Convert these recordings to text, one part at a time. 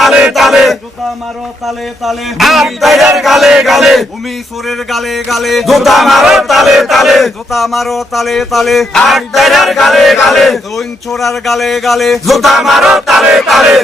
তালে তালে। জুতা মারো তালে তালে। গালে গালে। ভূমি সুরের গালে গালে। জুতা মারো তালে তালে। জুতা মারো তালে তালে। আত্মাইয়ের গালে গালে। জৈন ছোড়ার গালে গালে। জুতা মারো তালে তালে।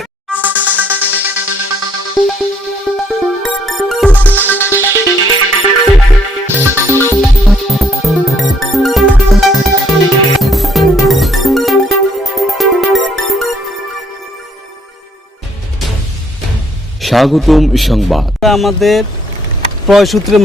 স্বাগতম সংবাদ। আমাদের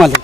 মালিক।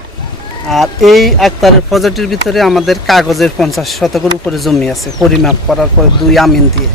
আর এই আক্তারের প্রজেক্টের ভিতরে আমাদের কাগজের পঞ্চাশ শতকের উপরে জমি আছে পরিমাপ করার পরে দুই আমিন দিয়ে।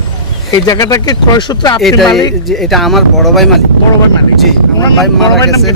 এই জায়গাটাকে ক্রয় সূত্রে এটা এটা আমার বড় ভাই মালিক। বড় ভাই মালিক। জি আমার ভাই মারা গেছে।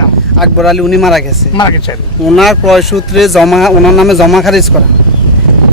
আকবর আলী উনি মারা গেছে। মারা গেছেন ওনার ক্রয় সূত্রে জমা ওনার নামে জমা খারিজ করা।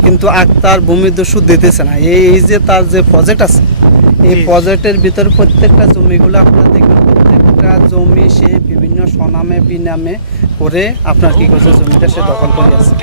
কিন্তু আক্তার ভূমিদস্যু দিতেছে না। এই এই যে তার যে প্রজেক্ট আছে এই প্রজেক্টের ভিতরে প্রত্যেকটা জমিগুলো আপনারা প্রত্যেকটা জমি সে বিভিন্ন সনামে বিনামে করে আপনার কি করছে? জমিটা সে দখল করে আছে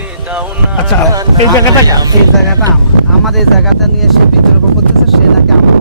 আচ্ছা এই জায়গাটা এই জায়গাটা আমার এই জায়গাটা নিয়ে সে বিতর্ক করতেছে সে নাকি আমার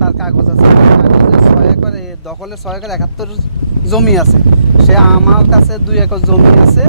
তার কাগজ আছে কাগজে ছয় একর দখলে ছয় একর একাত্তর জমি আছে। সে আমার কাছে দুই একর জমি আছে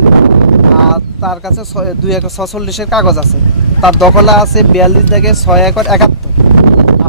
আর তার কাছে দুই একর ছচল্লিশের কাগজ আছে। তার দখলে আছে বিয়াল্লিশ থেকে ছয় একর একাত্তর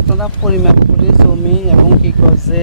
আপনারা পরিমাপ করে জমি এবং কি করছে?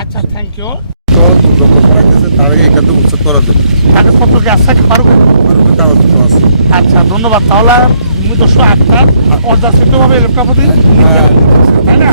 আচ্ছা থ্যাংক ইউ তো তার এখান থেকে উচ্ছেদ করার জন্য। আছে? আচ্ছা ধন্যবাদ। তাহলে ভূমিদস্যু আক্তার অর্ধাশ্রিতভাবে এলাকাপতি তাই না?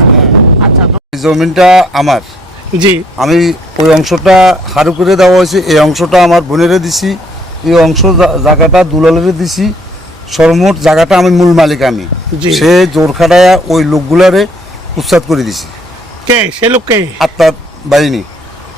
আচ্ছা এই জমিনটা আমার। জি। আমি ওই অংশটা হারু করে দেওয়া হয়েছে এই অংশটা আমার বোনেরে দিছি এই অংশ জায়গাটা দুলালেরে দিছি সর্বমোট জায়গাটা আমি মূল মালিক আমি। সে জোর খাটায়া ওই লোকগুলারে উচ্ছেদ করে দিছি। কে? সে লোক কে? আত্মার বাহিনী।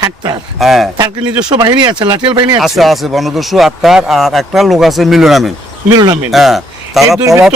আক্তার? হ্যাঁ। তার কি নিজস্ব বাহিনী আছে? লাঠিয়াল বাহিনী আছে? আছে বনদস্যু আত্মার আর একটা লোক আছে মিলন আমিন। মিলুন আমিন। হ্যাঁ তারা প্রভাব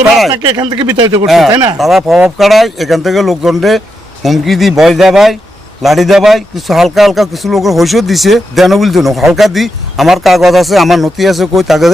এখান থেকে বিতাড়িত করছে হ্যাঁ, তাই না? তারা প্রভাব কাড়ায় এখান থেকে লোকজনকে হুমকি দি বয় লাঠি কিছু হালকা হালকা কিছু লোকের হইসও দিছে দেন বলতে হালকা দি আমার কাগজ আছে আমার নথি আছে কই তাকে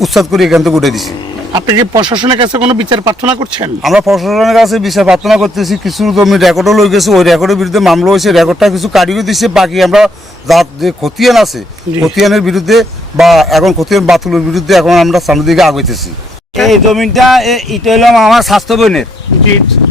উচ্ছেদ করে এখান থেকে উঠে দিছি। আপনি কি প্রশাসনের কাছে কোনো বিচার প্রার্থনা করছেন? আমরা প্রশাসনের কাছে বিচার প্রার্থনা করতেছি কিছু জমি রেকর্ডও লই গেছে ওই রেকর্ডের বিরুদ্ধে মামলা হয়েছে রেকর্ডটা কিছু কাটিয়ে দিছে বাকি আমরা যার যে খতিয়ান আছে। খতিয়ানের বিরুদ্ধে বা এখন খতিয়ান বাতুলের বিরুদ্ধে এখন আমরা সামনের দিকে আগাইতেছি। এই জমিটা এ- ইটা হইল আমার স্বাস্থ্য বোনের।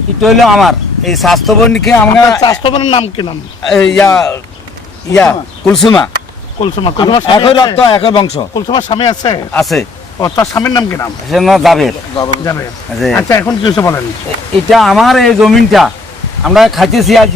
ইটা হইল আমার। এই স্বাস্থ্য বোনকে আমরা আপনার চাষবানের নাম কি নাম? ইয়া ইয়া কুলসুমা। কুলসুমা। একই? রক্ত একই বংশ। কুলসুমার স্বামী আছে? আছে। ও তার স্বামীর নাম কি নাম? সে না যাবের আচ্ছা এখন কি হয়েছে বলেন? এটা আমার এই জমিনটা আমরা খাইতেছি আজ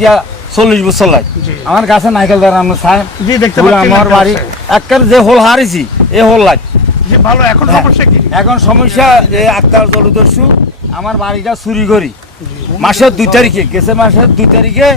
চল্লিশ বছর লাগে আমার কাছে নাইকেল দ্বারা আমরা চাই জি দেখতে পাচ্ছি আমার বাড়ি। একের যে হোল হারিছি এই হোল লাগ ভালো এখন হ্যাঁ। সমস্যা কি? এখন সমস্যা যে আক্তার জলদস্যু আমার বাড়িটা চুরি করি। মাসের দুই তারিখে গেছে মাসের দুই তারিখে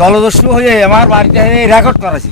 জলদস্যু হয়ে আমার বাড়িটা রেকর্ড করাছি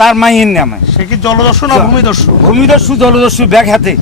তার মাইন নামে। সে কি জলদস্যু না ভূমিদস্যু? ভূমিদস্যু জলদস্যু ব্যাগ হাতে।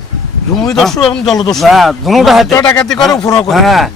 ভূমিদস্যু এবং জলদস্যু। হ্যাঁ দুটো হাতে দুটো ডাকাতি করে উপরও করে। হ্যাঁ।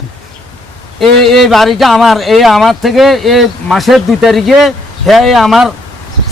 এই এই বাড়িটা আমার এই আমার থেকে এই মাসের দুই তারিখে হ্যাঁ এই আমার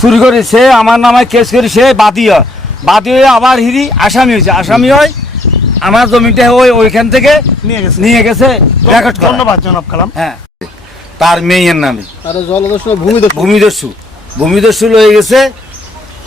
চুরি করে সে আমার নামে কেস করে সে বাদী হয়। বাদী হয়ে আবার হিরি আসামি হয়েছে। আসামি হয় আমার জমিটা ওই ওইখান থেকে নিয়ে গেছে। নিয়ে গেছে রেকর্ড করা। ধন্যবাদ জনাব কালাম। হ্যাঁ। তার মেয়ের নামে। আর জলদস্যু ভূমিদস্যু ভূমিদস্যু ভূমিদস্যু লয়ে গেছে।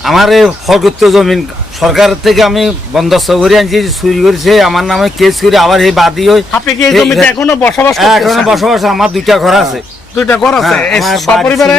আমার এই ফরগত্য জমিন সরকার থেকে আমি বন্দোবস্ত করে আনছি চুরি করেছে আমার নামে কেস করে আবার এই বাদী হই আপনি কি এই এই- জমিতে এখনও বসবাস হ্যাঁ, এখনও বসবাস আমার দুইটা ঘর আছে। দুইটা ঘর আছে। হ্যাঁ, আমার সপরিবারে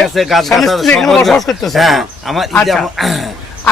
এখানে বসবাস করতেছে হ্যাঁ আমার আচ্ছা।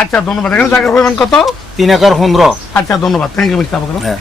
আচ্ছা ধন্যবাদ। এখানে জায়গার পরিমাণ কত? তিন একর পনেরো আচ্ছা ধন্যবাদ। থ্যাংক ইউ মিস্টার হ্যাঁ।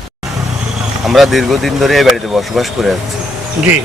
আমরা দীর্ঘদিন ধরে এই বাড়িতে বসবাস করে যাচ্ছি জি।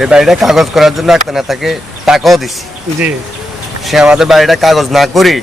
এই বাড়িটা কাগজ করার জন্য একটা নেতাকে টাকাও দিছি। জি। সে আমাদের বাড়িটা কাগজ না করি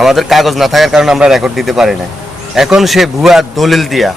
আমাদের কাগজ না থাকার কারণে আমরা রেকর্ড দিতে পারি না এখন সে ভুয়া দলিল দিয়া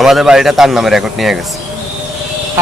আমাদের বাড়িটা তার নামে রেকর্ড নিয়ে গেছে।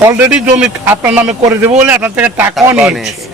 অলরেডি জমি আপনার নামে করে দেবো বলে আপনার থেকে টাকাও নিয়েছে।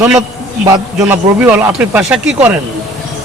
ধন্যবাদ জনাব রবিউল। আপনি পেশা কি করেন?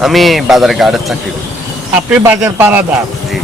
আমি বাজারে গার্ডের চাকরি করি। আপনি বাজার পাড়াদার জি।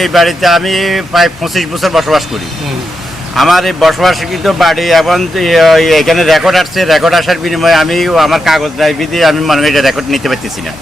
এই বাড়িতে আমি প্রায় পঁচিশ বছর বসবাস করি। আমার এই বসবাস কিন্তু বাড়ি এখন এখানে রেকর্ড আসছে রেকর্ড আসার বিনিময়ে আমি আমার কাগজ নাই বিধি আমি মনে হয় এটা রেকর্ড নিতে পারতেছি না।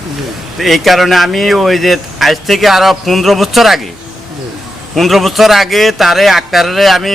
তো এই কারণে আমি ওই যে আজ থেকে আরও পনেরো বছর আগে পনেরো বছর আগে তারে আক্তারে আমি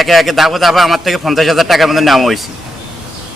একে একে দাবো দাবা আমার থেকে পঞ্চাশ হাজার টাকার মধ্যে নেওয়া হয়েছে।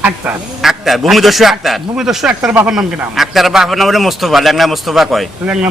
আক্তার? আক্তার ভূমিদস্যু আক্তার ভূমিদস্যু আক্তার বাবার নাম কি নাম? আক্তার বাবার নাম হলো মোস্তফা ল্যাংলা মোস্তফা কয়?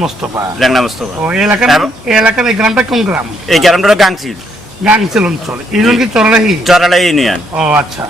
মোস্তফা। ল্যাংলা মোস্তফা। ও এই এলাকার এই এলাকার এই গ্রামটা কোন গ্রাম? এই গ্রামটা হলো গাংচিল। গাংচল অঞ্চল এই জন্য কি চরালাহি চরালা ইউনিয়ন। ও আচ্ছা।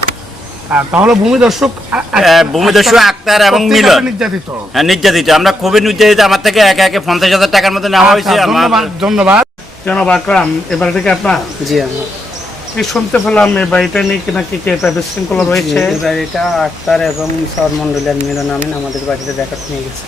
তাহলে ভূমি দর্শক ভূমিদস্যু আক্তার এবং মিলন। নির্যাতিত। হ্যাঁ নির্যাতিত। আমরা খুবই নির্যাতিত। আমার থেকে একে একে পঞ্চাশ হাজার টাকার মধ্যে নেওয়া হয়েছে। আচ্ছা, ধন্যবাদ ধন্যবাদ। জনাব আকরাম এবার থেকে আপনার? জি আমার। কি শুনতে পেলাম এই বাড়িটা নিয়ে কি নাকি কি একটা বিশৃঙ্খলা রয়েছে? এবার এটা আক্তার এবং সর মন্ডলের মিলন আমিন আমাদের বাড়িতে দেখা নিয়ে গেছে।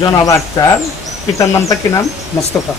জনাব আক্তার পিতার নামটা কি নাম? মোস্তফা।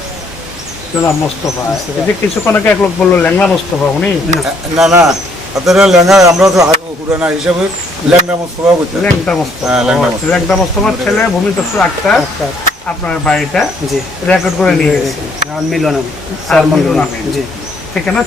জনাব মোস্তফা এই যে কিছুক্ষণ আগে এক লোক বলল ল্যাংলা মোস্তফা উনি না? না তাদের আমরা তো পুরানা হিসাবে মোস্তফা হ্যাঁ, ল্যাংড়া মোস্তফার ছেলে ভূমিদস্যু আক্তার আক্তার আপনার বাড়িটা জি। রেকর্ড করে নিয়ে গেছে। মিলন জি। ঠিকানা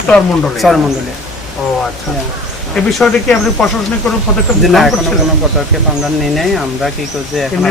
চরমন্ডলে ও আচ্ছা এই বিষয়টি কি আপনি প্রশাসনিক কোনো পদক্ষেপ না এখনও কোনো পদক্ষেপ আমরা নিই নাই। আমরা কি করছি এখন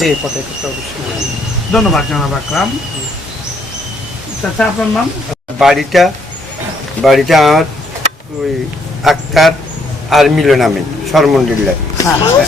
জি পদক্ষেপ অবশ্যই। ধন্যবাদ জনাব আকরাম। চাচা আপনার নাম? বাড়িটা বাড়িটা আমার ওই আক্তার আর মিলন আমি সরমন্ডিল্লা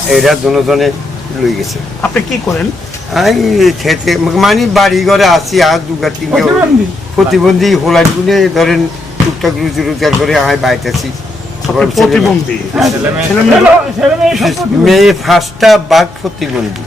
এরা দুজনে লই গেছে। আপনি কি করেন? আমি খেতে মানে বাড়ি ঘরে আসি আর দুগা তিন প্রতিবন্ধী হোলার গুনে ধরেন টুকটাক রুজি রোজগার করে আমি বাইতেছি। আপনি প্রতিবন্ধী। মেয়ে- মেয়ে ফার্স্টটা বাঘ প্রতিবন্ধী।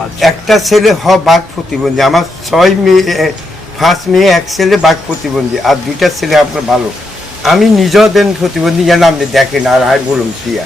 আচ্ছা। একটা ছেলে হ বাঘ প্রতিবন্ধী। আমার ছয় মেয়ে ফার্স্ট মেয়ে, এক ছেলে বাঘ প্রতিবন্ধী। আর দুইটা ছেলে আপনার ভালো। আমি নিজেও দেন প্রতিবন্ধী, যেন আপনি দেখেন, আর আমি বলুন সিয়া